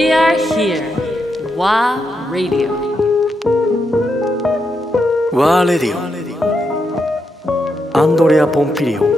We are here. WA Radio. ワーレディオアンドレア・ポンピリオン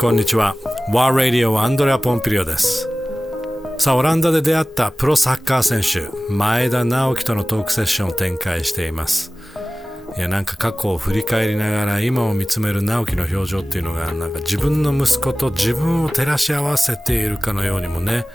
こんにちは。ワーラディオアンドレア・ポンピリオです。さあ、オランダで出会ったプロサッカー選手、前田直樹とのトークセッションを展開しています。いや、なんか過去を振り返りながら今を見つめる直樹の表情っていうのが、なんか自分の息子と自分を照らし合わせているかのようにもね、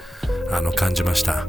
あの、感じました。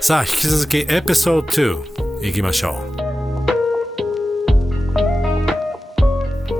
さあ、引き続きエピソード2行きましょう。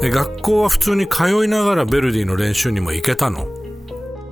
で学校は普通に通いながらベルディの練習にも行けたの？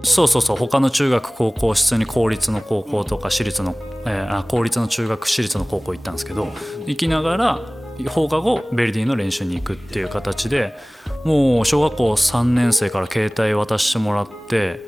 そうそうそう他の中学高校普通に公立の高校とか私立の、えー公立の中学私立の高校行ったんですけど行きながら放課後ベルディの練習に行くっていう形でもう小学校3年生から携帯渡してもらって、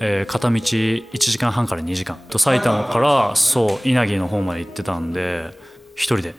えー片道1時間半から2時間と埼玉からそう稲城の方まで行ってたんで一人で。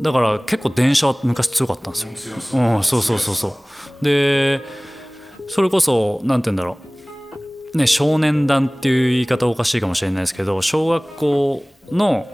だから結構電車は昔強かったんですよ。うん、そう。そうそうそうでそれこそ何て言うんだろう。ね少年団っていう言い方おかしいかもしれないですけど小学校の、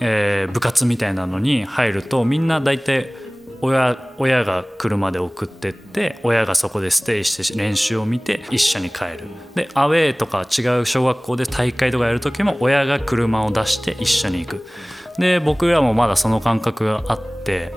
えー部活みたいなのに入るとみんな大体親親が車で送ってって親がそこでステイして練習を見て一緒に帰る。でアウェーとか違う小学校で大会とかやる時も親が車を出して一緒に行く。で僕らもまだその感覚があって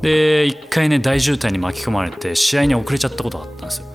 で一回ね大渋滞に巻き込まれて試合に遅れちゃったことがあったんですよ。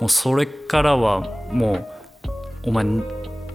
もうそれからはもうお前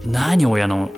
何親の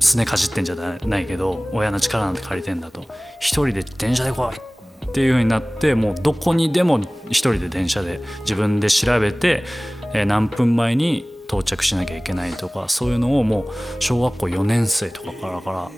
すねかじってんじゃないけど親の力なんて借りてんだと。一人で電車で来いっていう風になってもうどこにでも一人で電車で自分で調べて、え何分前に到着しなきゃいけないとかそういうのをもう小学校4年生とかからから。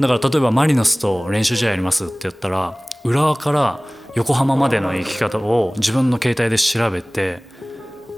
だから例えばマリノスと練習試合やりますって言ったら浦和から横浜までの行き方を自分の携帯で調べて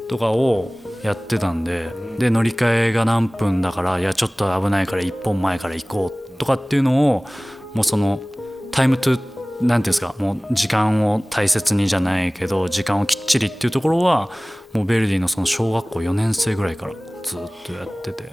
とかをやってたんでで乗り換えが何分だからいやちょっと危ないから一本前から行こうとかっていうのをもうそのタイムトゥなんていうんですかもう時間を大切にじゃないけど時間をきっちりっていうところはもうベルディのその小学校4年生ぐらいからずっとやってて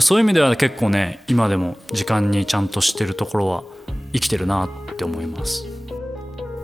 そういう意味では結構ね今でも時間にちゃんとしてるところは生きてるなって思います。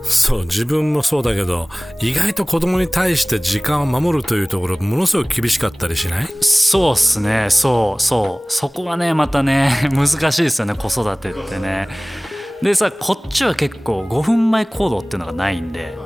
そう、自分もそうだけど、意外と子供に対して時間を守るというところ、ものすごく厳しかったりしない？そうっすね。そうそう。そこがねまたね 難しいですよね子育てってね。でさこっちは結構5分前行動っていうのがないんで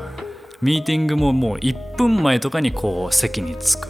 ミーティングももう1分前とかにこう席に着く。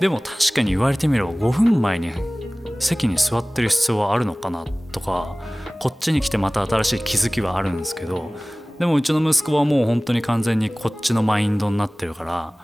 でも確かに言われてみれば5分前に席に座ってる必要はあるのかなとかこっちに来てまた新しい気づきはあるんですけどでもうちの息子はもう本当に完全にこっちのマインドになってるから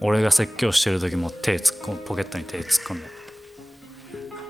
俺が説教してる時も手突っ込むポケットに手突っ込んで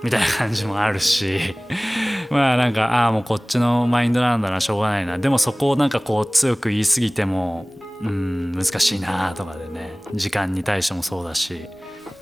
みたいな感じもあるし まあなんかああもうこっちのマインドなんだなしょうがないな。でもそこをなんかこう強く言い過ぎてもうん難しいなとかでね時間に対してもそうだし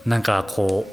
なんかこ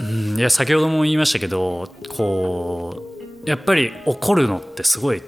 ううんいや先ほども言いましたけどこうやっぱり怒るのってすごい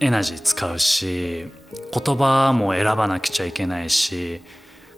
エナジー使うし言葉も選ばなくちゃいけないし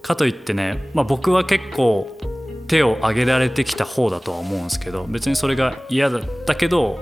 かといってね、まあ、僕は結構手を挙げられてきた方だとは思うんですけど別にそれが嫌だったけど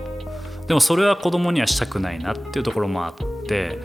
でもそれは子供にはしたくないなっていうところもあって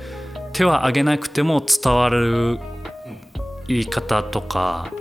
手は挙げなくても伝わる言い方とか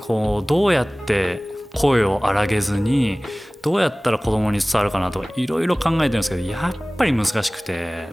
こうどうやって声を荒げずにどうやったら子供に伝わるかなとかいろいろ考えてるんですけどやっぱり難しくて。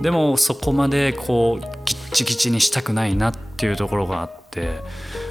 でもそこまでこうギッチギチにしたくないなっていうところがあって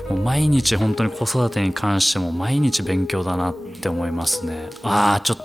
もう毎日本当に子育てに関しても毎日勉強だなって思いますね。ああちょっと。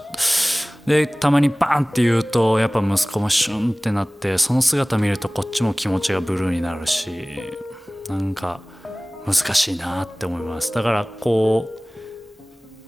でたまにバーンって言うとやっぱ息子もシュンってなってその姿見るとこっちも気持ちがブルーになるしなんか難しいなって思います。だからこう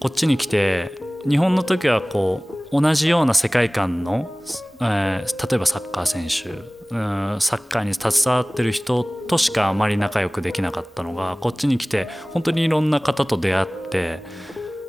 こっちに来て日本の時はこう同じような世界観の、えー例えばサッカー選手うんサッカーに携わってる人としかあまり仲良くできなかったのがこっちに来て本当にいろんな方と出会って、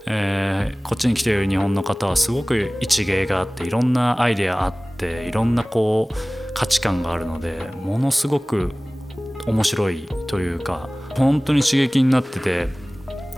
えーこっちに来ている日本の方はすごく一芸があっていろんなアイデアあっていろんなこう価値観があるのでものすごく面白いというか本当に刺激になってて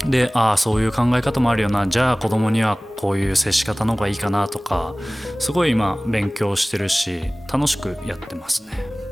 でああそういう考え方もあるよなじゃあ子供にはこういう接し方の方がいいかなとかすごい今勉強してるし楽しくやってますね。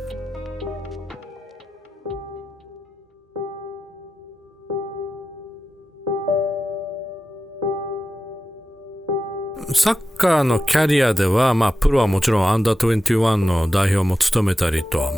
サッカーのキャリアでは、まあ、プロはもちろんアンダー21の代表も務めたりと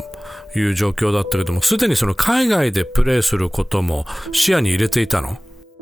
いう状況だったけども、すでにその海外でプレーすることも視野に入れていたの？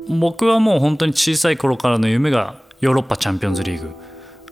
僕はもう本当に小さい頃からの夢がヨーロッパチャンピオンズリーグ。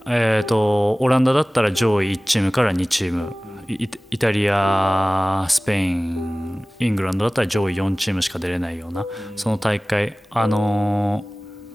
えーと、オランダだったら上位1チームから2チーム。イタリアスペインイングランドだったら上位4チームしか出れないようなその大会。あの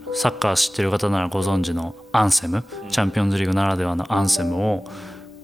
ー、サッカー知ってる方ならご存知のアンセム。チャンピオンズリーグならではのアンセムを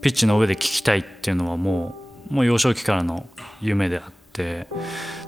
ピッチの上で聞きたいっていうのはもうもう幼少期からの夢であって。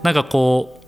なんかこう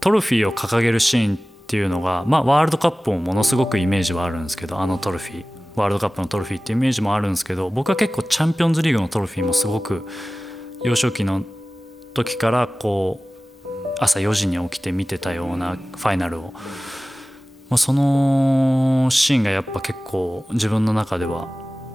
トロフィーを掲げるシーンっていうのが、まあ、ワールドカップもものすごくイメージはあるんですけどあのトロフィーワールドカップのトロフィーっていうイメージもあるんですけど僕は結構チャンピオンズリーグのトロフィーもすごく幼少期の時からこう朝4時に起きて見てたようなファイナルを。まあ、そのシーンがやっぱ結構自分の中では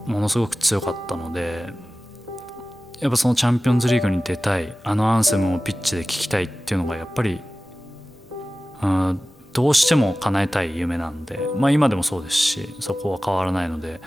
ものすごく強かったのでやっぱそのチャンピオンズリーグに出たいあのアンセムをピッチで聴きたいっていうのがやっぱり、どうしても叶えたい夢なんで、まあ、今でもそうですしそこは変わらないので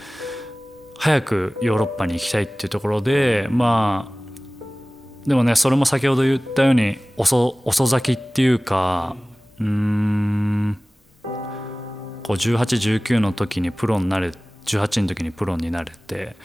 早くヨーロッパに行きたいっていうところでまあでもねそれも先ほど言ったように遅遅咲きっていうかうんこう1819の時にプロになれ18の時にプロになれて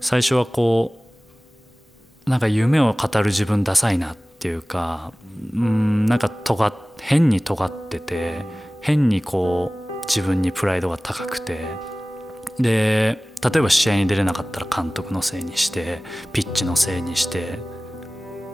最初はこうなんか夢を語る自分ダサいなっていうかうんなんか尖変に尖ってて変にこう自分にプライドが高くて。で例えば試合に出れなかったら監督のせいにしてピッチのせいにして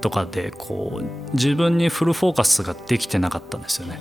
とかでこう自分にフルフォーカスができてなかったんですよね。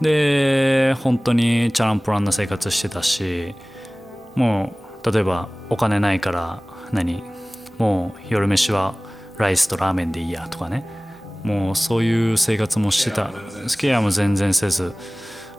で本当にチャランポランな生活してたしもう例えばお金ないから何？もう夜飯はライスとラーメンでいいやとかね。もうそういう生活もしてた。スケアも全然せず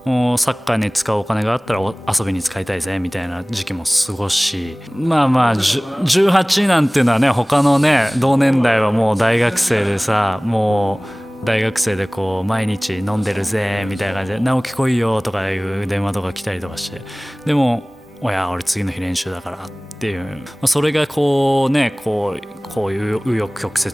もうサッカーに使うお金があったら遊びに使いたいぜみたいな時期も過ごしまあまあ18なんていうのはね他のね同年代はもう大学生でさもう大学生でこう毎日飲んでるぜみたいな感じで「直樹来いよ」とかいう電話とか来たりとかしてでも「おや俺次の日練習だから」っていうそれがこうねこうこういう紆余曲折っ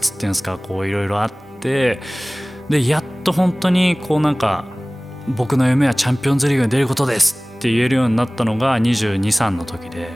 ていうんですかこういろいろあってってでやっと本当にこうなんか「僕の夢はチャンピオンズリーグに出ることです」って言えるようになったのが223の時で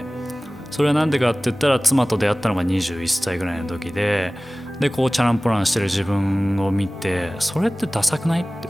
それは何でかって言ったら妻と出会ったのが21歳ぐらいの時で。でこうチャランポランしてる自分を見てそれってダサくないって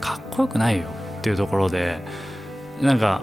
かっこよくないよっていうところでなんか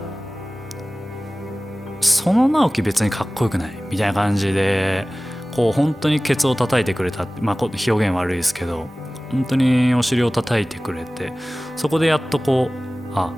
その直樹別にかっこよくないみたいな感じでこう本当にケツを叩いてくれたまあ表現悪いですけど本当にお尻を叩いてくれてそこでやっとこうあ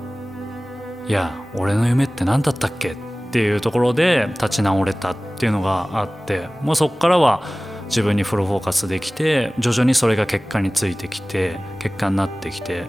いや俺の夢って何だったっけ？っていうところで立ち直れたっていうのがあってもうそこからは自分にフルフォーカスできて徐々にそれが結果についてきて結果になってきて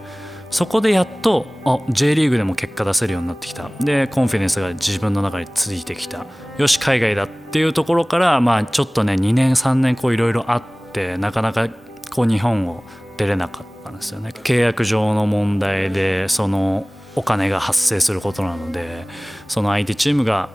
そこでやっとあ J リーグでも結果出せるようになってきた。でコンフィデンスが自分の中についてきた。よし海外だっていうところからまあちょっとね2年3年こういろいろあってなかなかこう日本を出れなかったんですよね。契約上の問題でそのお金が発生することなのでその相手チームが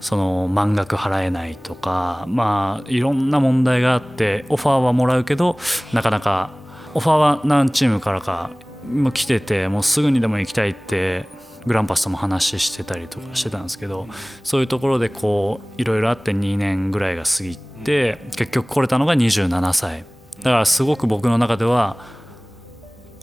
その満額払えないとかまあいろんな問題があってオファーはもらうけどなかなかオファーは何チームからかも来ててもうすぐにでも行きたいってグランパスとも話してたりとかしてたんですけどそういうところでこういろいろあって2年ぐらいが過ぎて結局来れたのが27歳。だからすごく僕の中では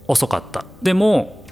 遅かった。でも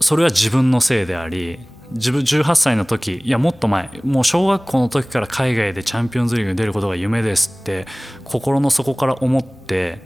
それは自分のせいであり自分18歳の時いやもっと前もう小学校の時から海外でチャンピオンズリーグに出ることが夢ですって心の底から思って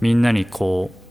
みんなにこう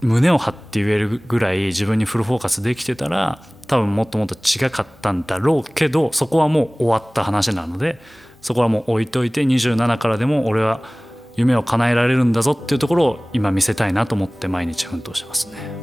胸を張って言えるぐらい自分にフルフォーカスできてたら多分もっともっと違かったんだろうけどそこはもう終わった話なのでそこはもう置いといて27からでも俺は夢を叶えられるんだぞっていうところを今見せたいなと思って毎日奮闘してますね。